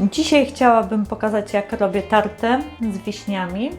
Dzisiaj chciałabym pokazać, jak robię tartę z wiśniami.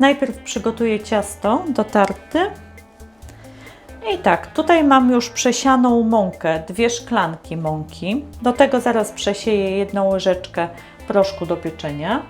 Najpierw przygotuję ciasto do tarty. I tak, tutaj mam już przesianą mąkę, dwie szklanki mąki. Do tego zaraz przesieję jedną łyżeczkę proszku do pieczenia.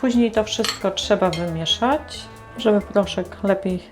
Później to wszystko trzeba wymieszać, żeby proszek lepiej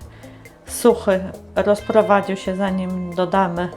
suchy rozprowadził się, zanim dodamy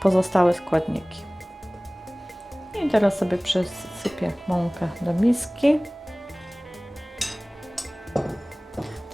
pozostałe składniki. I teraz sobie przesypię mąkę do miski.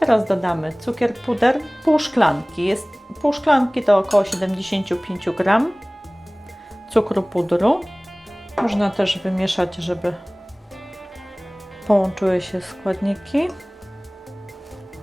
Teraz dodamy cukier puder, pół szklanki. Jest, pół szklanki to około 75 gram cukru pudru. Można też wymieszać, żeby połączyły się składniki.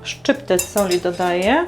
Szczyptę soli dodaję.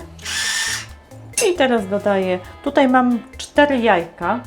Teraz dodaję, tutaj mam 4 jajka,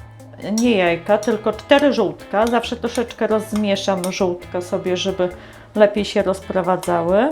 nie jajka, tylko 4 żółtka. Zawsze troszeczkę rozmieszam żółtka sobie, żeby lepiej się rozprowadzały.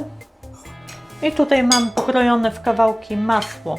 I tutaj mam pokrojone w kawałki masło.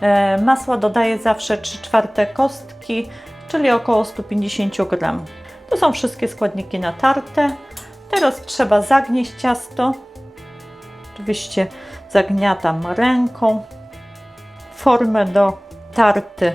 E, masła dodaję zawsze 3 czwarte kostki, czyli około 150 gram. To są wszystkie składniki na tartę. Teraz trzeba zagnieść ciasto. Oczywiście zagniatam ręką. Formę do tarty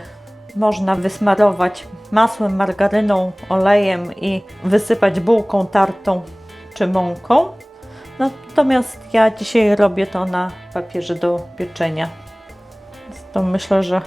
można wysmarować masłem, margaryną, olejem i wysypać bułką tartą czy mąką. Natomiast ja dzisiaj robię to na papierze do pieczenia. To myślę, że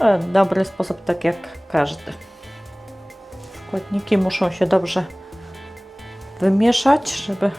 e, dobry sposób, tak jak każdy. Składniki muszą się dobrze wymieszać, żeby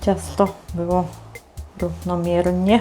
ciasto było równomiernie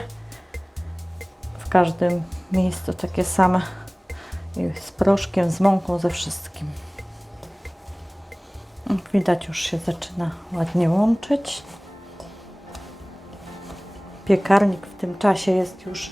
każdym miejscu takie same i z proszkiem, z mąką, ze wszystkim. Jak Widać już się zaczyna ładnie łączyć. Piekarnik w tym czasie jest już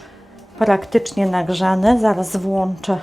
praktycznie nagrzany. Zaraz włączę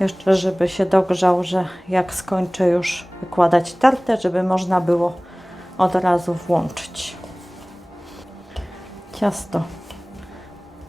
jeszcze, żeby się dogrzał, że jak skończę już wykładać tartę, żeby można było od razu włączyć. Ciasto,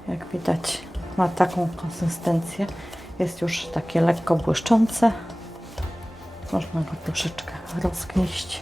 jak widać, ma taką konsystencję. Jest już takie lekko błyszczące. Można go troszeczkę rozgnieść.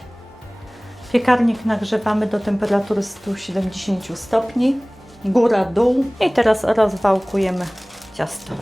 Piekarnik nagrzewamy do temperatury 170 stopni, góra, dół. I teraz rozwałkujemy ciasto.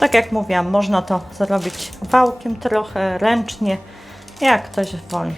Tak jak mówiłam, można to zrobić wałkiem trochę, ręcznie, jak ktoś woli.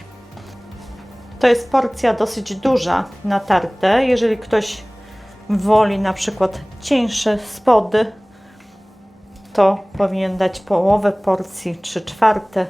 To jest porcja dosyć duża na tartę. Jeżeli ktoś woli na przykład cieńsze spody, to powinien dać połowę porcji, 3 czwarte,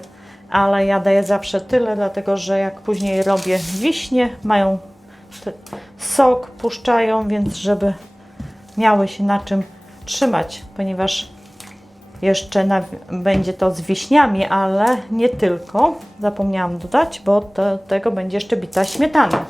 ale ja daję zawsze tyle, dlatego że jak później robię wiśnie, mają sok, puszczają, więc żeby miały się na czym trzymać, ponieważ jeszcze na, będzie to z wiśniami, ale nie tylko. Zapomniałam dodać, bo do tego będzie jeszcze bita śmietana,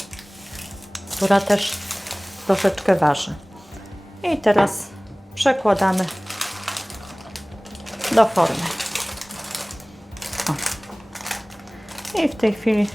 która też troszeczkę waży. I teraz przekładamy do formy. O. I w tej chwili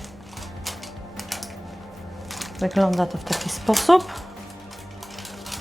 wygląda to w taki sposób.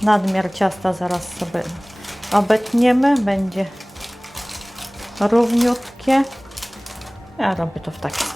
Nadmiar ciasta zaraz sobie obetniemy, będzie równiutkie. Ja robię to w taki sposób.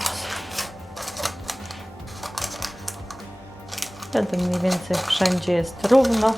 Wtedy mniej więcej wszędzie jest równo,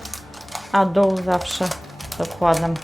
a dół zawsze dokładam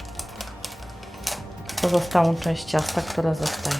pozostałą część ciasta, która zostaje.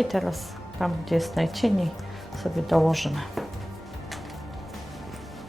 I teraz tam, gdzie jest najcieniej, sobie dołożymy.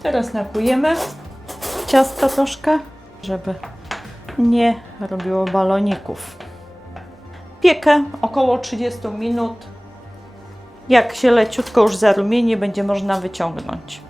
Teraz nakujemy ciasto troszkę, żeby nie robiło baloników. Piekę około 30 minut. Jak się leciutko już zarumieni, będzie można wyciągnąć.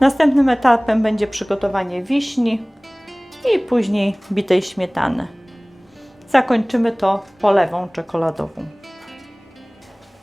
Następnym etapem będzie przygotowanie wiśni i później bitej śmietany. Zakończymy to polewą czekoladową.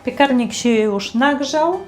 Piekarnik się już nagrzał.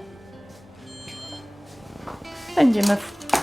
Będziemy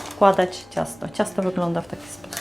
wkładać ciasto. Ciasto wygląda w taki sposób.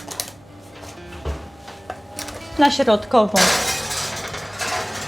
Na środkową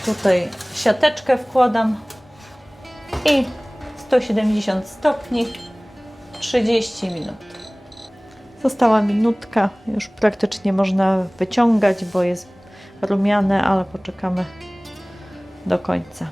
tutaj siateczkę wkładam i 170 stopni 30 minut. Została minutka, już praktycznie można wyciągać, bo jest rumiane, ale poczekamy do końca.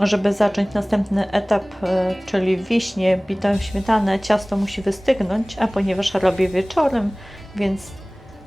Żeby zacząć następny etap, e, czyli wiśnie, bitą śmietanę, ciasto musi wystygnąć, a ponieważ robię wieczorem, więc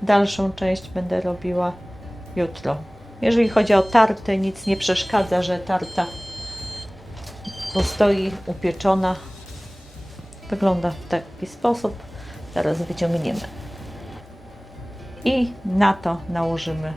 dalszą część będę robiła jutro. Jeżeli chodzi o tartę, nic nie przeszkadza, że tarta postoi upieczona. Wygląda w taki sposób. Teraz wyciągniemy. I na to nałożymy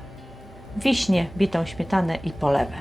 wiśnie, bitą śmietanę i polewę.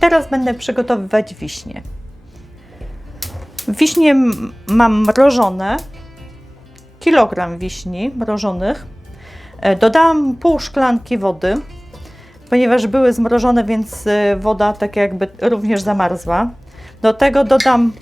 Teraz będę przygotowywać wiśnie. Wiśnie mam mrożone, kilogram wiśni mrożonych. E, Dodałam pół szklanki wody, ponieważ były zmrożone, więc e, woda tak jakby również zamarzła. Do tego dodam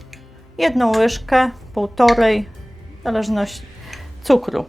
jedną łyżkę, półtorej, w zależności cukru.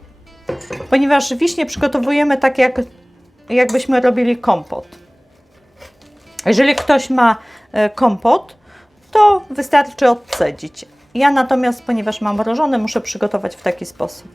Ponieważ wiśnie przygotowujemy tak, jak, jakbyśmy robili kompot. Jeżeli ktoś ma e, kompot, to wystarczy odcedzić. Ja natomiast, ponieważ mam mrożone, muszę przygotować w taki sposób.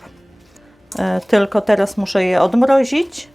E, Tylko teraz muszę je odmrozić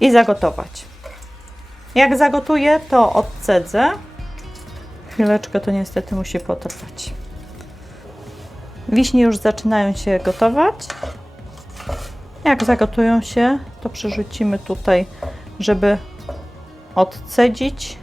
i zagotować. Jak zagotuję, to odcedzę. Chwileczkę to niestety musi potrwać. Wiśnie już zaczynają się gotować. Jak zagotują się, to przerzucimy tutaj, żeby odcedzić,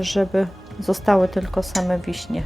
y, żeby zostały tylko same wiśnie.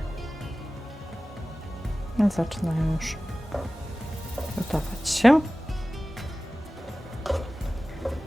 No, Zaczynają już gotować się.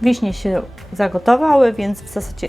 Wiśnie się zagotowały, więc w zasadzie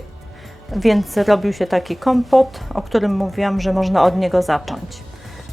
więc robił się taki kompot, o którym mówiłam, że można od niego zacząć.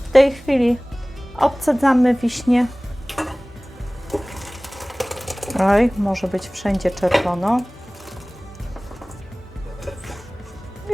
W tej chwili obcedzamy wiśnie. Oj, może być wszędzie czerwono.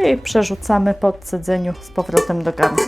I przerzucamy po odcedzeniu z powrotem do garnka.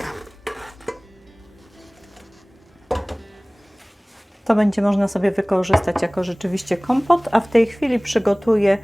To będzie można sobie wykorzystać jako rzeczywiście kompot, a w tej chwili przygotuję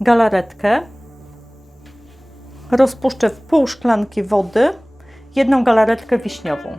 galaretkę. Rozpuszczę w pół szklanki wody jedną galaretkę wiśniową.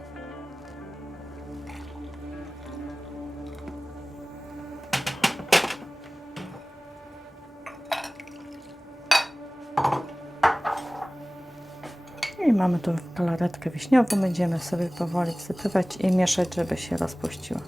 I mamy tu galaretkę wiśniową. Będziemy sobie powoli wsypywać i mieszać, żeby się rozpuściła.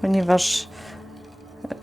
Ponieważ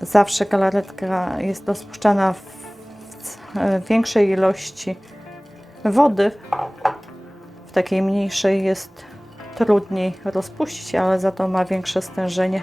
zawsze galaretka jest rozpuszczana w większej ilości wody, w takiej mniejszej jest trudniej rozpuścić, ale za to ma większe stężenie.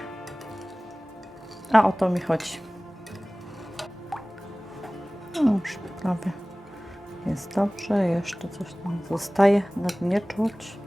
A o to mi chodzi. No już prawie jest dobrze, jeszcze coś tam zostaje na dnie czuć.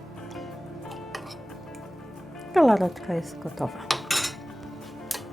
Galaretka jest gotowa.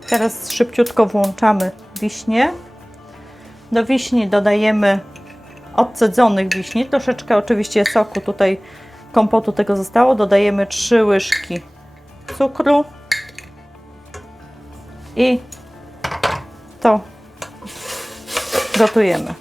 Teraz szybciutko włączamy wiśnie. Do wiśni dodajemy odcedzonych wiśni, troszeczkę oczywiście soku tutaj kompotu tego zostało. Dodajemy 3 łyżki cukru i to gotujemy.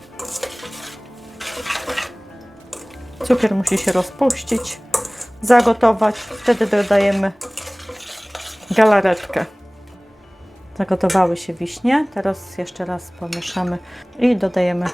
Cukier musi się rozpuścić, zagotować. Wtedy dodajemy galaretkę. Zagotowały się wiśnie. Teraz jeszcze raz pomieszamy i dodajemy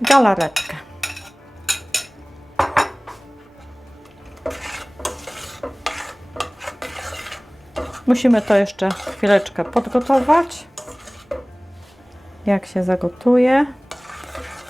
galaretkę. Musimy to jeszcze chwileczkę podgotować. Jak się zagotuje,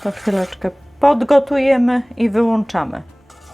to chwileczkę podgotujemy i wyłączamy.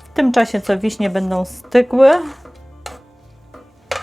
W tym czasie, co wiśnie będą stygły,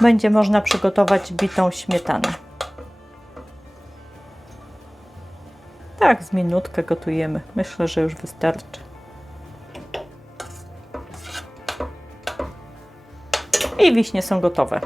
będzie można przygotować bitą śmietanę. Tak, z minutkę gotujemy. Myślę, że już wystarczy. I wiśnie są gotowe.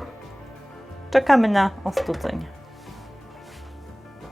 Czekamy na ostudzenie.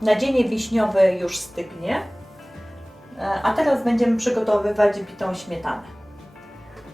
Nadzienie wiśniowe już stygnie, E, a teraz będziemy przygotowywać bitą śmietanę.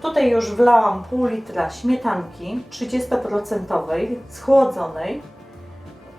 Tutaj już wlałam pół litra śmietanki 30% schłodzonej.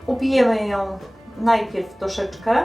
Ubijemy ją najpierw troszeczkę,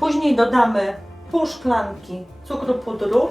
później dodamy pół szklanki cukru pudru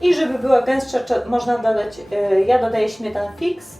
I żeby była gęstsza, można dodać, y, ja dodaję śmietan fix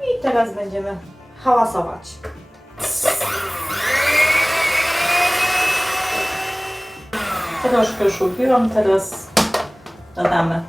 i teraz będziemy hałasować. Troszkę już ubiłam, teraz dodamy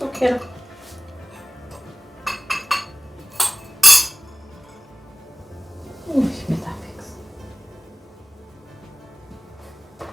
cukier. Fix.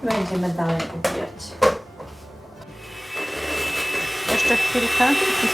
Będziemy dalej ubijać. Jeszcze chwilkę i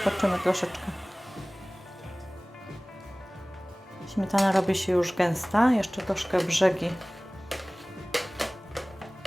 spoczymy troszeczkę. Śmietana robi się już gęsta, jeszcze troszkę brzegi.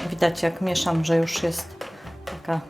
Widać jak mieszam, że już jest taka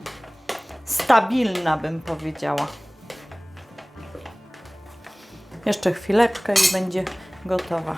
stabilna bym powiedziała. Jeszcze chwileczkę i będzie gotowa.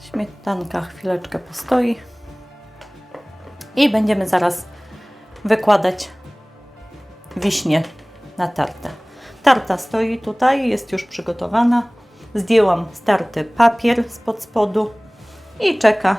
Śmietanka chwileczkę postoi i będziemy zaraz wykładać wiśnie na tartę. Tarta stoi tutaj, jest już przygotowana. Zdjęłam starty papier spod spodu i czeka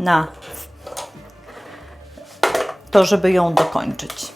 na to, żeby ją dokończyć.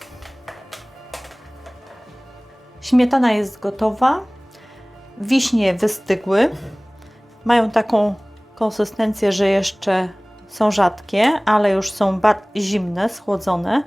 Śmietana jest gotowa. Wiśnie wystygły. Mają taką konsystencję, że jeszcze są rzadkie, ale już są zimne, schłodzone.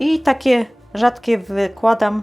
I takie rzadkie wykładam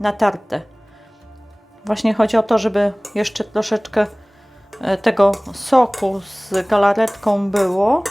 na tartę. Właśnie chodzi o to, żeby jeszcze troszeczkę tego soku z galaretką było.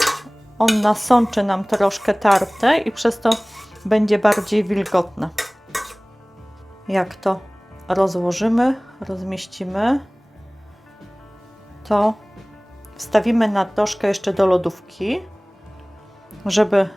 On nasączy nam troszkę tartę i przez to będzie bardziej wilgotna. Jak to rozłożymy, rozmieścimy, to wstawimy na troszkę jeszcze do lodówki, żeby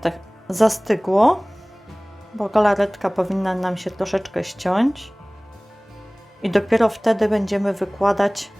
tak zastygło, bo galaretka powinna nam się troszeczkę ściąć. I dopiero wtedy będziemy wykładać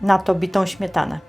na to bitą śmietanę.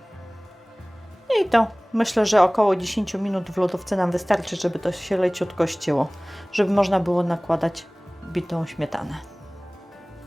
I to myślę, że około 10 minut w lodówce nam wystarczy, żeby to się leciutko ścięło, żeby można było nakładać bitą śmietanę.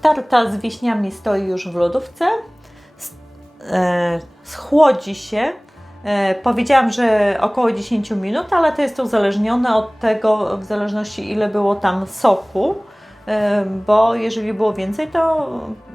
Tarta z wiśniami stoi już w lodówce. E, Schłodzi się. E, Powiedziałam, że około 10 minut, ale to jest uzależnione od tego, w zależności ile było tam soku, bo jeżeli było więcej, to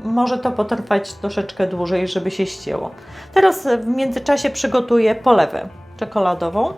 może to potrwać troszeczkę dłużej, żeby się ścięło. Teraz w międzyczasie przygotuję polewę czekoladową.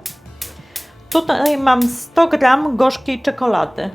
Tutaj mam 100 gram gorzkiej czekolady.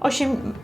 8,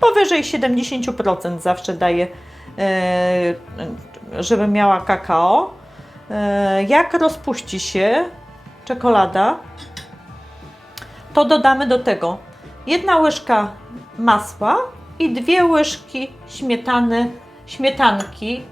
powyżej 70% zawsze daję, e, żeby miała kakao. E, Jak rozpuści się czekolada, to dodamy do tego jedna łyżka masła i dwie łyżki śmietany, śmietanki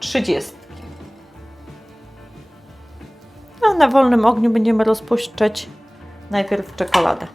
30. A na wolnym ogniu będziemy rozpuszczać najpierw czekoladę.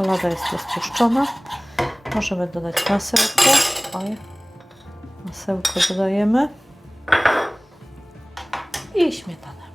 Czekolada jest rozpuszczona. Możemy dodać masełko. Oj. Masełko dodajemy. I śmietanę.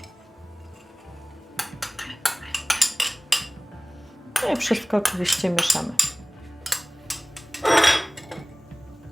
I wszystko oczywiście mieszamy.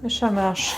Mieszamy aż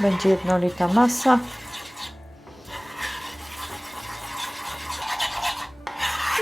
będzie jednolita masa.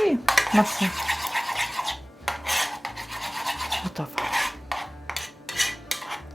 I masa gotowa.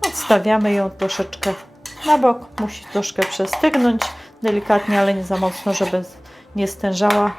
Odstawiamy ją troszeczkę na bok. Musi troszkę przestygnąć delikatnie, ale nie za mocno, żeby nie stężała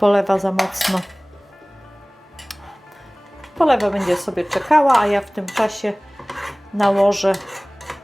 polewa za mocno. Polewa będzie sobie czekała, a ja w tym czasie nałożę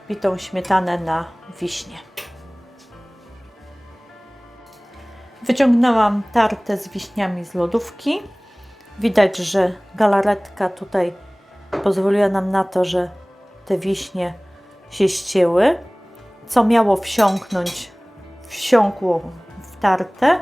bitą śmietanę na wiśnie. Wyciągnęłam tartę z wiśniami z lodówki. Widać, że galaretka tutaj pozwoliła nam na to, że te wiśnie się ścięły. Co miało wsiąknąć, wsiąkło w tartę,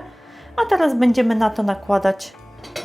a teraz będziemy na to nakładać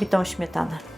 bitą śmietanę.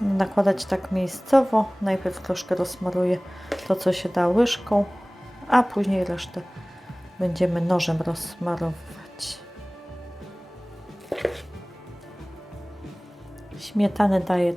Nakładać tak miejscowo. Najpierw troszkę rozsmaruję to, co się da łyżką, a później resztę będziemy nożem rozsmarowywać. Śmietany daje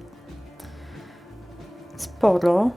sporo.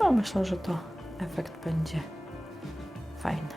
No myślę, że to efekt będzie fajny.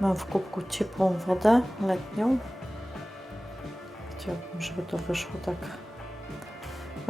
Mam w kubku ciepłą wodę letnią. Chciałabym, żeby to wyszło tak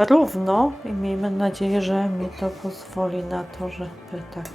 równo i miejmy nadzieję, że mi to pozwoli na to, żeby tak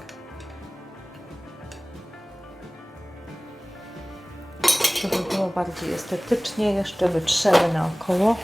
żeby było bardziej estetycznie. Jeszcze wytrzemy naokoło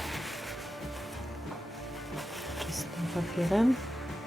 czystym papierem,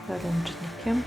ręcznikiem.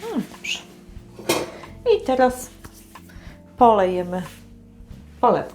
No dobrze. I teraz polejemy polewą.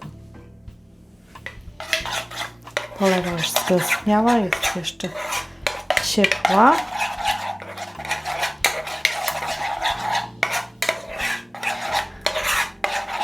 Polewa już skleśniała, jest jeszcze ciepła.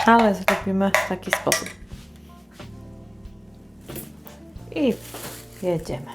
Ale zrobimy w taki sposób. I jedziemy.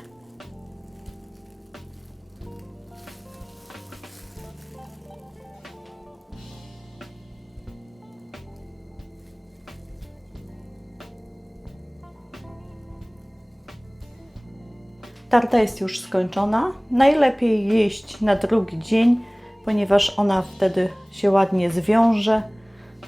Tarta jest już skończona. Najlepiej jeść na drugi dzień, ponieważ ona wtedy się ładnie zwiąże.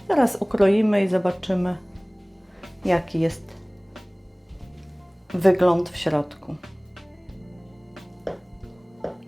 Teraz ukroimy i zobaczymy, jaki jest wygląd w środku.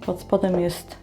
Pod spodem jest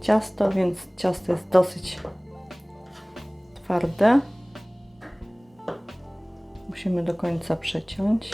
ciasto, więc ciasto jest dosyć twarde. Musimy do końca przeciąć.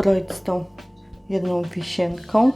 Ukroić z tą jedną wisienką.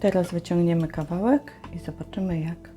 Teraz wyciągniemy kawałek i zobaczymy, jak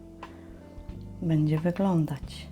będzie wyglądać.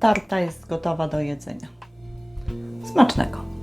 Tarta jest gotowa do jedzenia. Smacznego!